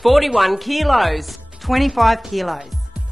41 kilos. 25 kilos.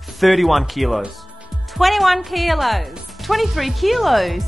31 kilos. 21 kilos. 23 kilos.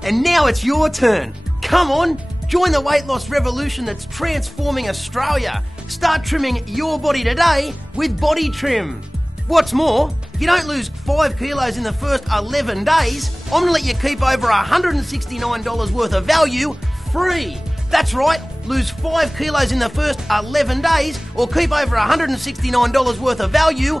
And now it's your turn. Come on, join the weight loss revolution that's transforming Australia. Start trimming your body today with Bodytrim. What's more, if you don't lose 5 kilos in the first 11 days, I'm going to let you keep over $169 worth of value free. That's right, lose 5 kilos in the first 11 days or keep over $169 worth of value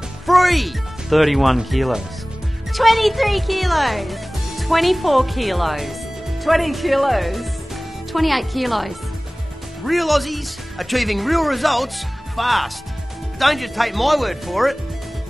free. 31 kilos. 23 kilos. 24 kilos. 20 kilos. 28 kilos. Real Aussies achieving real results fast. Don't just take my word for it.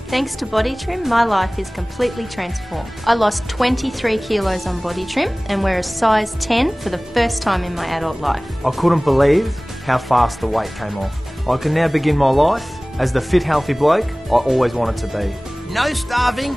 Thanks to Bodytrim, my life is completely transformed. I lost 23 kilos on Bodytrim and wear a size 10 for the first time in my adult life. I couldn't believe how fast the weight came off. I can now begin my life as the fit, healthy bloke I always wanted to be. No starving,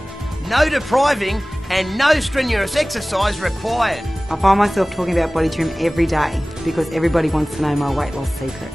no depriving, and no strenuous exercise required. I find myself talking about Bodytrim every day because everybody wants to know my weight loss secret.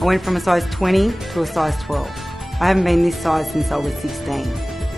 I went from a size 20 to a size 12. I haven't been this size since I was 16.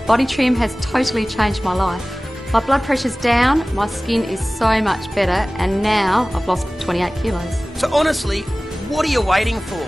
Bodytrim has totally changed my life. My blood pressure's down, my skin is so much better, and now I've lost 28 kilos. So, honestly, what are you waiting for?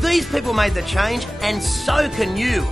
These people made the change, and so can you.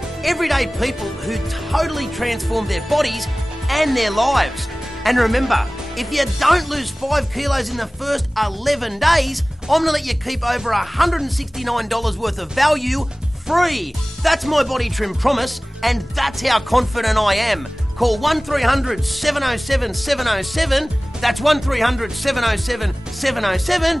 Everyday people who totally transform their bodies and their lives. And remember, if you don't lose 5 kilos in the first 11 days, I'm going to let you keep over $169 worth of value free. That's my Bodytrim promise, and that's how confident I am. Call 1300 707 707. That's 1300 707 707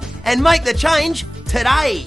and make the change today.